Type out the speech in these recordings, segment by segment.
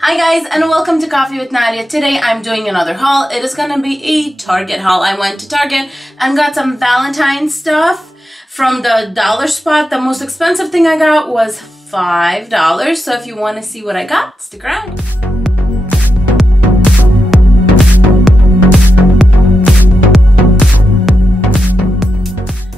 Hi guys and welcome to Coffee with Nadia. Today I'm doing another haul. It is gonna be a Target haul. I went to Target and got some Valentine stuff from the dollar spot. The most expensive thing I got was $5. So if you wanna see what I got, stick around.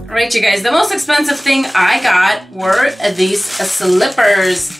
Alright you guys, the most expensive thing I got were these slippers.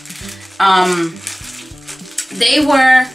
Um, they were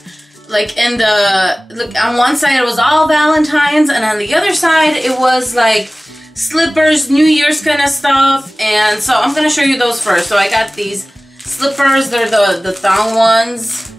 like in the look on one side it was all valentines and on the other side it was like slippers new year's kind of stuff and so i'm gonna show you those first. So i got these slippers they're the the thong ones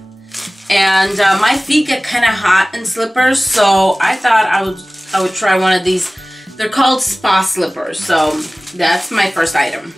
and uh, my feet get kind of hot in slippers so i thought i would i would try one of these. They're called spa slippers so that's my first item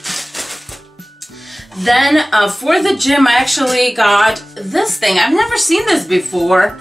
then uh, for the gym, I actually got this thing. I've never seen this before.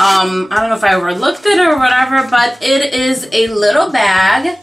Um, I don't know if I overlooked it or whatever, but it is a little bag.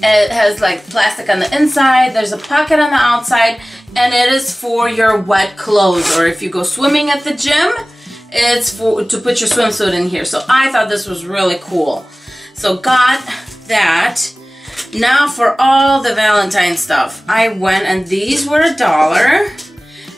It has like plastic on the inside. There's a pocket on the outside. And it is for your wet clothes. Or if you go swimming at the gym, it's for to put your swimsuit in here. So I thought this was really cool. So got that. Now for all the Valentine stuff. I went and these were a dollar.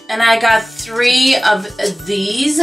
And I got three of these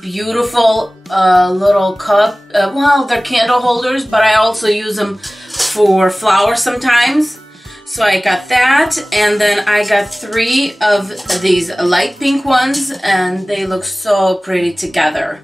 beautiful uh, little cup. Uh, well, they're candle holders, but I also use them for flowers sometimes. So I got that. And then I got three of these light pink ones. And they look so pretty together.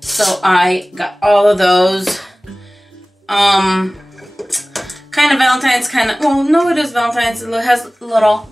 So I got all of those. Um, kind of Valentine's kind of, well, no, it is Valentine's. It has little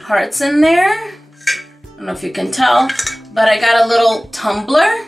hearts in there. I don't know if you can tell, but I got a little tumbler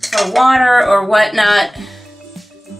for water or whatnot.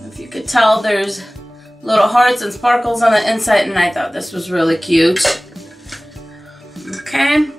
If you could tell, there's little hearts and sparkles on the inside, and I thought this was really cute. Okay,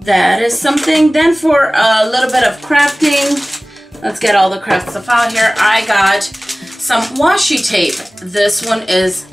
that is something. Then for a little bit of crafting, let's get all the craft stuff out here. I got some washi tape. This one is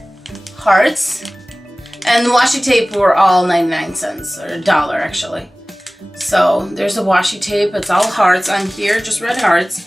hearts. And the washi tape were all 99 cents, or a dollar actually. So there's a washi tape. It's all hearts on here, just red hearts.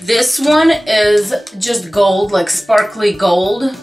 This one is just gold, like sparkly gold.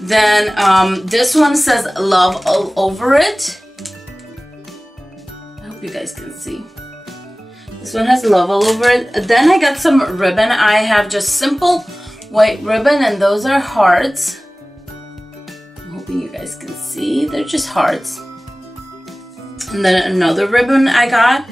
Then um, this one says love all over it. I hope you guys can see. This one has love all over it. Then I got some ribbon. I have just simple white ribbon and those are hearts. I'm hoping you guys can see. They're just hearts. And then another ribbon I got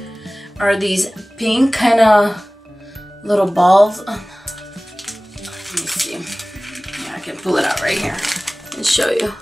are these pink kind of little balls. Um, let me see. Yeah, I can pull it out right here and show you.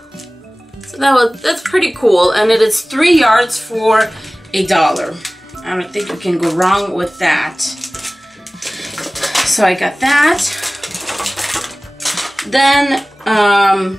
So that was that's pretty cool and it is three yards for a dollar. I don't think you can go wrong with that. So I got that. Then, um,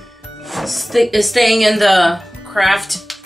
st staying in the craft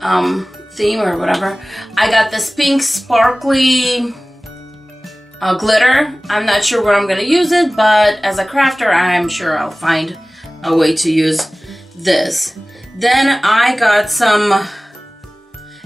um, theme or whatever, I got this pink sparkly uh, glitter. I'm not sure where I'm going to use it, but as a crafter, I'm sure I'll find a way to use this. Then I got some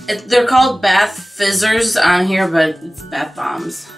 it, they're called bath fizzers on here, but it's bath bombs.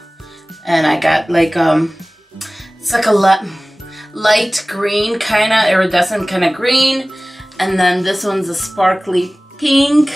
And I got like, um, it's like a light, light green kind of, iridescent kind of green. And then this one's a sparkly pink.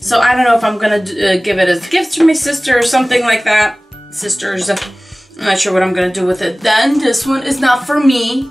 So I don't know if I'm going to uh, give it as a gift to my sister or something like that. Sisters. I'm not sure what I'm going to do with it. Then this one is not for me.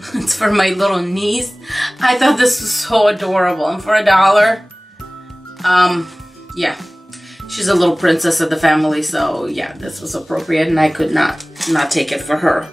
it's for my little niece. I thought this was so adorable. And for a dollar, um, yeah, she's a little princess of the family, so yeah, this was appropriate and I could not, not take it for her.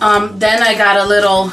Um, then I got a little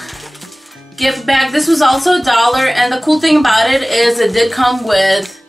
gift bag. This was also a dollar and the cool thing about it is it did come with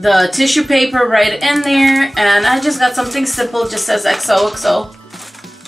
the tissue paper right in there and I just got something simple, just says XOXO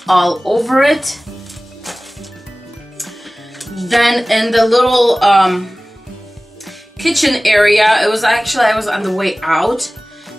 all over it. Then in the little um, kitchen area. It was actually, I was on the way out.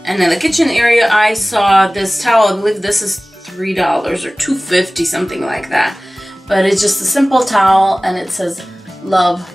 And in the kitchen area, I saw this towel. I believe this is $3 or $2.50, something like that. But it's just a simple towel and it says love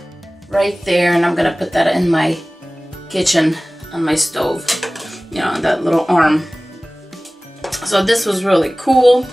right there. And I'm to put that in my kitchen on my stove. You know, that little arm. So this was really cool.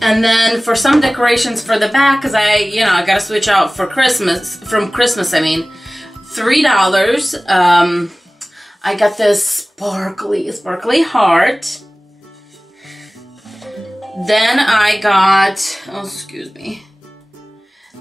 And then for some decorations for the back, because I, you know, I got to switch out for Christmas, from Christmas, I mean, $3. Um, I got this sparkly, sparkly heart. Then I got, oh, excuse me.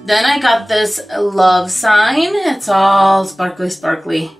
Then I got this love sign. It's all sparkly, sparkly.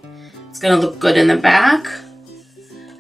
It's gonna look good in the back.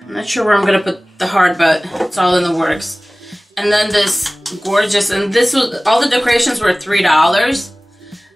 I'm not sure where I'm gonna put the heart, but it's all in the works. And then this gorgeous, and this was, all the decorations were $3.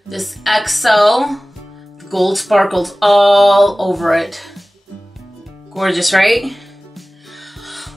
This EXO, gold sparkles all over it. Gorgeous, right?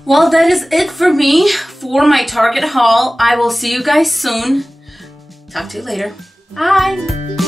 Well, that is it for me for my Target haul. I will see you guys soon. Talk to you later. Bye.